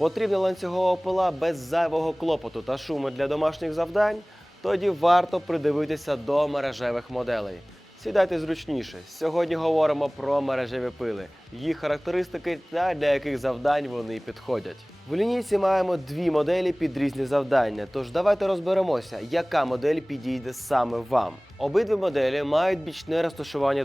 Потрібна ланцюгова пила без зайвого клопоту та шуму для домашніх завдань? Тоді варто придивитися до мережевих моделей. Сідайте зручніше. Сьогодні говоримо про мережеві пили, їх характеристики та для яких завдань вони підходять. В лінійці маємо дві моделі під різні завдання. Тож давайте розберемося, яка модель підійде саме вам. Обидві моделі мають бічне розташування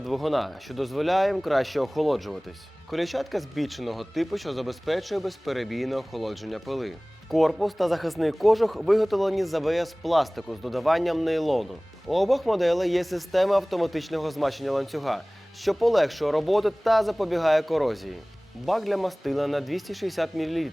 двигуна, що дозволяє їм краще охолоджуватись. Коліщатка збільшеного типу, що забезпечує безперебійне охолодження пили. Корпус та захисний кожух виготовлені з АБС пластику з додаванням нейлону. У обох моделей є система автоматичного змащення ланцюга, що полегшує роботу та запобігає корозії. Бак для мастила на 260 мл.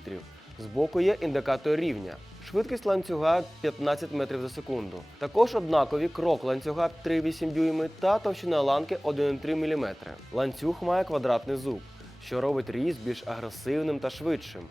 Збоку є індикатор рівня. Швидкість ланцюга 15 метрів за секунду. Також однакові крок ланцюга 3,8 дюйми та товщина ланки 1,3 мм. Ланцюг має квадратний зуб, що робить різ більш агресивним та швидшим.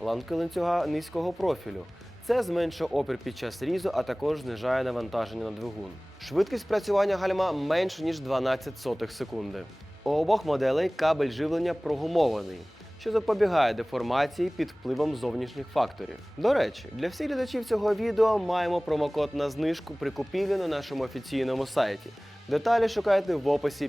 Ланки ланцюга низького профілю. Це зменшує опір під час різу, а також знижає навантаження на двигун. Швидкість працювання гальма менше ніж 12 сотих секунди. У обох моделей кабель живлення прогумований, що запобігає деформації під впливом зовнішніх факторів. До речі, для всіх глядачів цього відео маємо промокод на знижку при купівлі на нашому офіційному сайті. Деталі шукайте в описі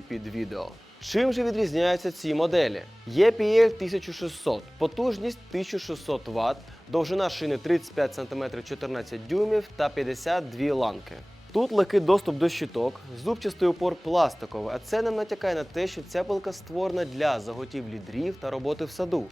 під відео. Чим же відрізняються ці моделі? EPL 1600, потужність 1600 Вт, довжина шини 35 см 14 дюймів та 52 ланки. Тут легкий доступ до щиток, зубчастий упор пластиковий, а це нам натякає на те, що ця пилка створена для заготівлі дрів та роботи в саду.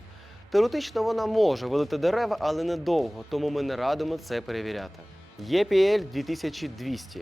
Теоретично вона може вилити дерева, але недовго, тому ми не радимо це перевіряти. EPL 2200.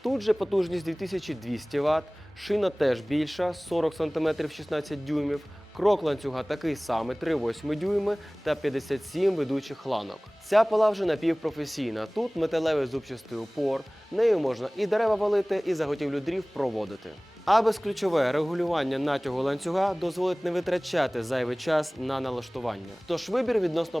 Тут же потужність 2200 Вт, шина теж більша 40 см 16 дюймів, крок ланцюга такий самий 3,8 дюйми та 57 ведучих ланок. Ця пила вже напівпрофесійна. Тут металевий зубчастий упор, нею можна і дерева валити, і заготівлю дрів проводити. А безключове регулювання натягу ланцюга дозволить не витрачати зайвий час на налаштування. Тож вибір відносно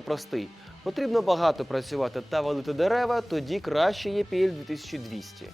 простий. Потрібно багато працювати та валити дерева, тоді краще є PL 2200.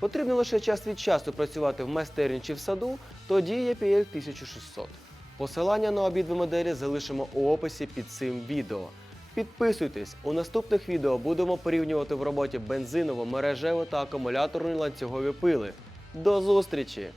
Потрібно лише час від часу працювати в майстерні чи в саду, тоді є PL 1600. Посилання на обидві моделі залишимо у описі під цим відео. Підписуйтесь, у наступних відео будемо порівнювати в роботі бензинову, мережеву та акумуляторну ланцюгові пили. До зустрічі!